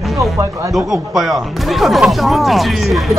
누가 오빠 할 거야? 너가 오빠야. 그러니까.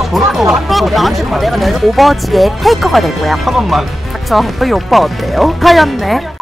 저런 거 깜빡 나한테 봐. 내가 내가 오버지의 페이커가 될 거야. 한 번만. 닥쳐. 저희 오빠 어때요? 하였네.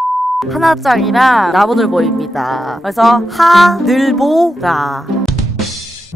하나짱이랑 나무늘보입니다. 그래서 하늘보라.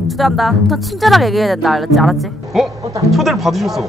초대한다. 더 친절하게 얘기해야 된다. 알았지? 알았지? 어? 초대를 받으셨어.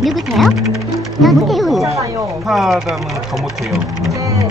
누구세요? 나 못해요. 사람은 더 못해요. 네.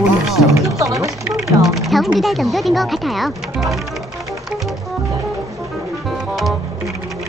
오늘 시작. 귀엽다. 얼마 시끄럽 냐? 겨우 두달 정도 된 것 같아요.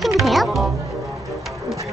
친구세요?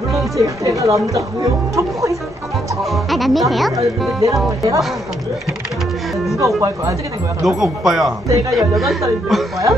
물론 제가, 제가 남자고요. 아, 남매세요? 아니 근데 내가 내가 누가 오빠 할 거야? 어떻게 된 거야? 너가 오빠야. 내가 18살인데 오빠야?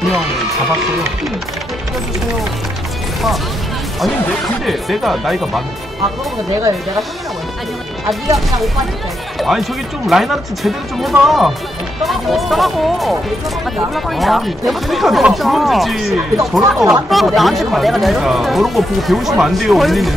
그냥 잡았어요. 해주세요. 오빠. 아닌데? 근데 내가 나이가 많. 아 그러고 보니까 내가 내가 형이라고 했어. 아니 아 네가 그냥 오빠한테 아니 저기 좀 라인하르트 제대로 좀 해봐. 써라고. 아, 내블라방이야. 그러니까 너가 부르면 되지. 저런 거 배우시면 봐. 안 내가. 내려놓을게. 저런 거 보고 배우시면 안 돼요, 언니는.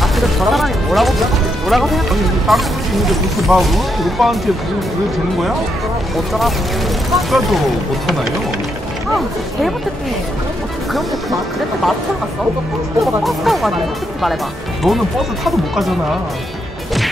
아, 근데 저 사람이 뭐라고 뭐라고 생각? 아니 수 있는데 그렇게 막 어? 오빠한테 그래도 되는 거야? 어쩌라고? 오빠도 못하나요? 아, 제일 못했지. 그런데 그 마, 그래도 마스터로 갔어? 버스 타고 가지. 버스 타고 가지. 솔직히 말해봐. 너는 버스 타도 못 가잖아.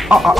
아, 아.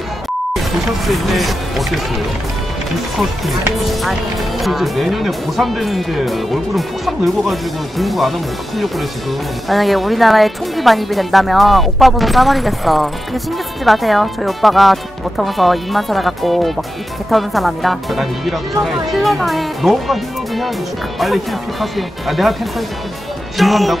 보셨을 때 어땠어요? Disgusting. 아니. 이제 내년에 고3 되는데 얼굴은 폭삭 늙어가지고 공부 안 하면 어떡하려고 그래, 지금. 만약에 우리나라에 총기 반입이 된다면 오빠부터 쏴버리겠어. 그냥 신경 쓰지 마세요. 저희 오빠가 못하면서 입만 살아갖고 막입 개터는 사람이라. 난 입이라도 살아야지. 힐러나 해. 너가 힐러도 해야지. 빨리 힐픽 하세요. 아, 내가 탱커 해줄게. 지원한다고?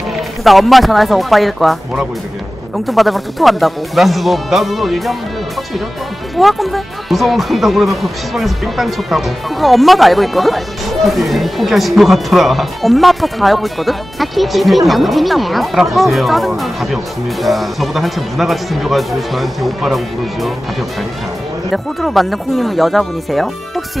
나 엄마 전화해서 오빠 이럴 거야. 뭐라고 이러게. 용돈 걸 토토한다고. 나도 너, 나도 너 얘기하면 돼. 같이 이럴 거야. 뭐할 건데? 구성원 한다고 그래놓고 PC방에서 삥땅 쳤다고. 그거 엄마도 알고 있거든? 하긴 포기하신 것 같더라. 엄마 아빠 다 알고 있거든? 아, 퀴퀴퀴 너무 재밌네요. 알아보세요. 어. 답이 없습니다. 저보다 한참 누나같이 생겨가지고 저한테 오빠라고 부르죠. 답이 없다니까. 근데 호두로 만든 콩님은 여자분이세요? 혹시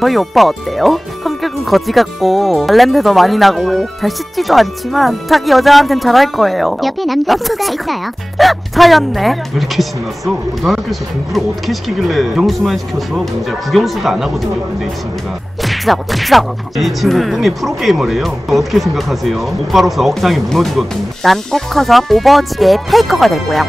저희 오빠 어때요? 성격은 거지 같고 발냄새도 많이 나고 잘 씻지도 않지만 자기 여자한텐 잘할 거예요. 옆에 남자 친구가 있어요. 차였네. 왜 이렇게 신났어? 고등학교에서 공부를 어떻게 시키길래 국영수만 시켜서 문제 국영수도 안 하거든요. 근데 이 친구가 닥치자고 닥치자고. 이 친구 음. 꿈이 프로게이머래요. 어떻게 생각하세요? 오빠로서 억장이 무너지거든요. 난 꼭 커서 오버지의 페이커가 될 거야.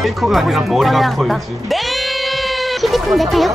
페이커가 아니라 머리가 커야지. 시트콤 같아요?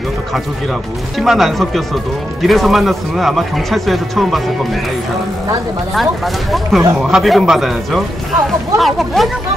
이것도 가족이라고 피만 안 섞였어도 길에서 만났으면 아마 경찰서에서 처음 봤을 겁니다. 이 사람은. 나한테 맞았어? 나한테 맞았어? 뭐 합의금 받아야죠. 아 오빠 뭐야? 아 오빠 뭐하냐고?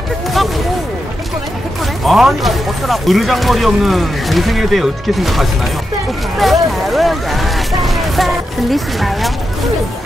아니 어쩌라고? 으르장머리 없는 동생에 대해 어떻게 생각하시나요? 들리시나요?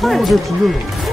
어, 네 들려요.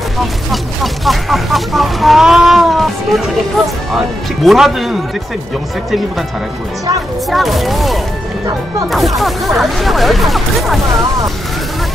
아, 픽- 뭘 하든 색색 영 색색이보단 잘할 거예요. 치라고. 오빠 나 오빠 그거 안 치라고 열심히 그래서 아니야.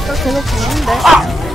너 계속 보는데.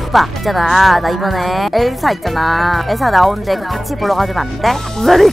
오빠 있잖아 나 이번에 엘사 있잖아 엘사 나오는데 그 같이 보러 가주면 안 돼? 우리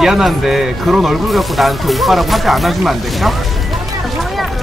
미안한데 그런 얼굴 갖고 나한테 오빠라고 하지 않아주면 안 될까?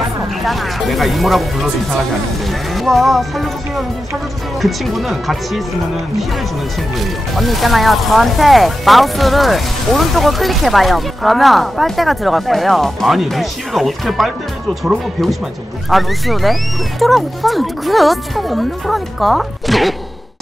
수 없잖아 내가 이모라고 불러도 이상하지 않은데. 우와 살려주세요 여기 살려주세요. 그 친구는 같이 있으면은 heal을 주는 친구예요. 언니 있잖아요 저한테 마우스를 오른쪽을 클릭해봐요 그러면 빨대가 들어갈 거예요 아니 루시우가 어떻게 빨대를 줘? 저런 거 배우시면 안 돼. 아 루시오네? 어쩌라고 오빠는 그 여자친구가 없는 거라니까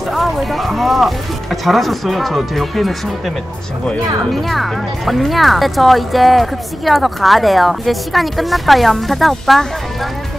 아, 아, 잘하셨어요. 저 제 옆에 있는 친구 때문에 진 거예요. 언니야 언니야 근데 저 이제 급식이라서 가야 돼요 이제 시간이 끝났어요 가자 오빠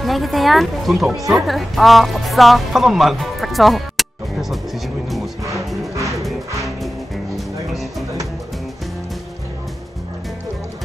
안녕히 계세요 돈 더 없어? 어 없어 한 원만. 닥쳐 옆에서 드시고 있는 모습.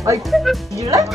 아이 뒤질래?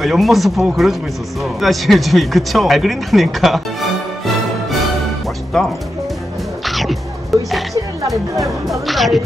아, 옆모습 보고 그려주고 있었어. 사실 좀 그쵸? 잘 그린다니까. 맛있다. 여기 17일 날에 문을 문 닫은 날에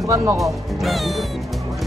그만 먹어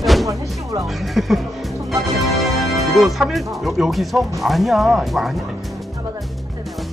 정말 해시부라고 손맛해 이거 3일 여, 여기서? 아니야. 이거 아니야. 아 맞아 리스 때문에 왔어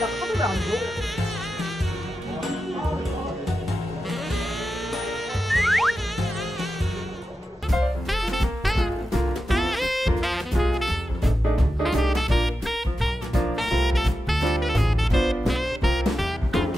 나 카드를 안 줘?